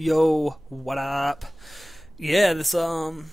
Yo, what up? Yeah, this um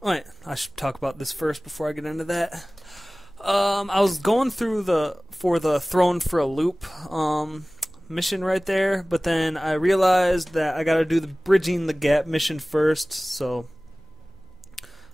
Wait, I should talk about this first before I get into that. Um I was going through the for the thrown for a loop um mission right there, but then I realized that I got to do the bridging the gap mission first, so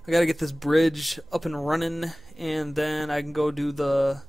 I got to get this bridge up and running and then I can go do the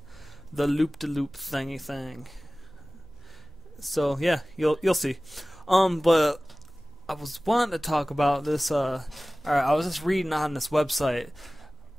the loop de loop thingy thing. So yeah, you'll you'll see. Um, but I was wanting to talk about this. Uh, all right, I was just reading on this website.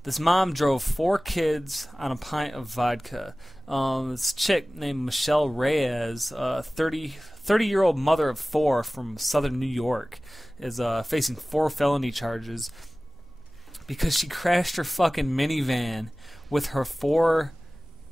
This mom drove four kids on a pint of vodka. Um, this chick named Michelle Reyes, uh, 30, 30 year old mother of four from southern New York, is uh, facing four felony charges because she crashed her fucking minivan with her four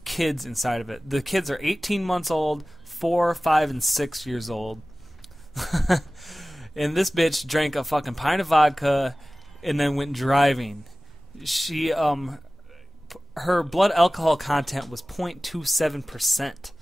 kids inside of it. The kids are 18 months old, 4, 5, and 6 years old. and this bitch drank a fucking pint of vodka and then went driving. She um her blood alcohol content was 0.27%.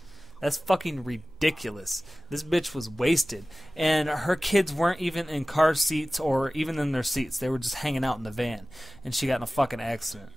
That's fucking ridiculous. This bitch was wasted. And her kids weren't even in car seats or even in their seats. They were just hanging out in the van. And she got in a fucking accident.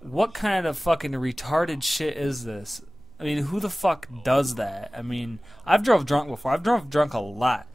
What kind of fucking retarded shit is this? I mean, who the fuck does oh. that? I mean, I've drove drunk before. I've drove drunk a lot.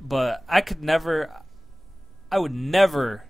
But I could never I would never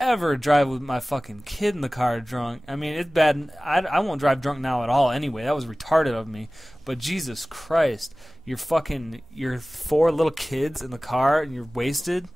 ever drive with my fucking kid in the car drunk. I mean, it's bad. I, I won't drive drunk now at all anyway. That was retarded of me. But Jesus Christ, you're fucking, you're four little kids in the car and you're wasted.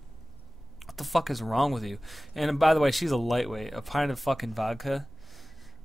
What the fuck is wrong with you? And by the way, she's a lightweight. A pint of fucking vodka,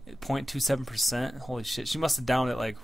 0.27%. Holy shit. She must have downed it like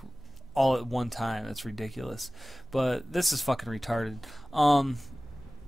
all at one time. That's ridiculous. But this is fucking retarded. Um,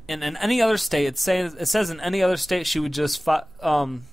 in, in any other state, it says it says in any other state she would just fi- um,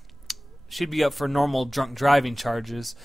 she'd be up for normal drunk driving charges.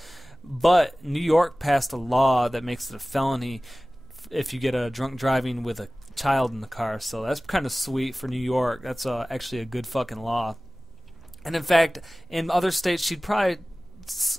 But New York passed a law that makes it a felony if you get a drunk driving with a child in the car. So that's kind of sweet for New York. That's uh, actually a good fucking law. And in fact, in other states, she'd probably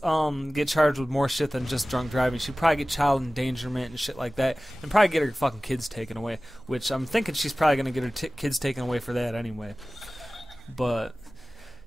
um, get charged with more shit than just drunk driving. She'd probably get child endangerment and shit like that, and probably get her fucking kids taken away. Which I'm thinking she's probably gonna get her kids taken away for that anyway. But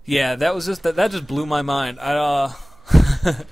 yeah, that was just that. That just blew my mind. I uh,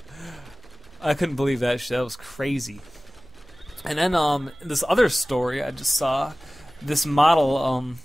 I couldn't believe that shit. That was crazy. And then um, this other story I just saw, this model um,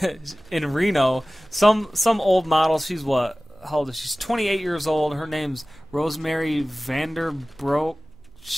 in Reno, some some old model. She's what how old is she? She's 28 years old. Her name's Rosemary Vanderbroek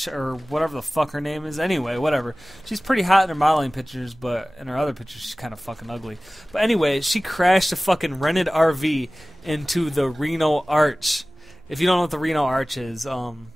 or whatever the fuck her name is. Anyway, whatever. She's pretty hot in her modeling pictures, but in her other pictures she's kind of fucking ugly. But anyway, she crashed a fucking rented RV into the Reno Arch. If you don't know what the Reno Arch is, um,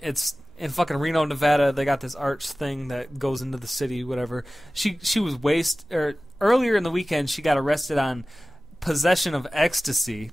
it's in fucking Reno, Nevada. They got this arch thing that goes into the city, whatever. She she was waste or earlier in the weekend she got arrested on possession of ecstasy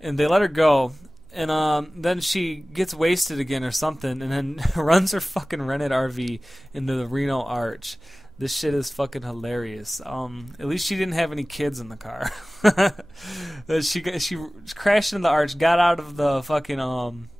and they let her go. And um, then she gets wasted again or something, and then runs her fucking rented RV into the Reno Arch. This shit is fucking hilarious. Um, at least she didn't have any kids in the car. she she crashed into the arch, got out of the fucking um,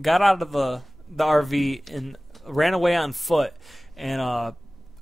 got out of the the RV and ran away on foot. And uh,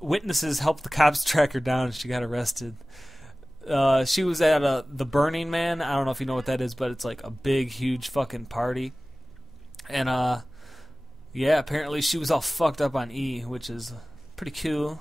witnesses helped the cops track her down, and she got arrested. Uh, she was at a, the Burning Man. I don't know if you know what that is, but it's like a big, huge fucking party. And uh, yeah, apparently she was all fucked up on E, which is pretty cool.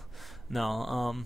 No, um,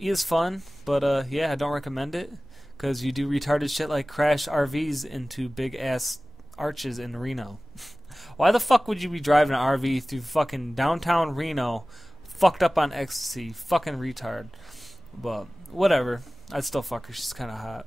E is fun, but uh, yeah, I don't recommend it because you do retarded shit like crash RVs into big ass arches in Reno. Why the fuck would you be driving an RV through fucking downtown Reno, fucked up on ecstasy, fucking retard? But whatever. I'd still fuck her. She's kind of hot.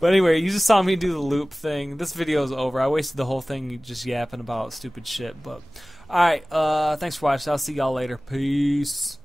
but anyway, you just saw me do the loop thing. This video is over. I wasted the whole thing just yapping about stupid shit. But alright, uh, thanks for watching. I'll see y'all later. Peace.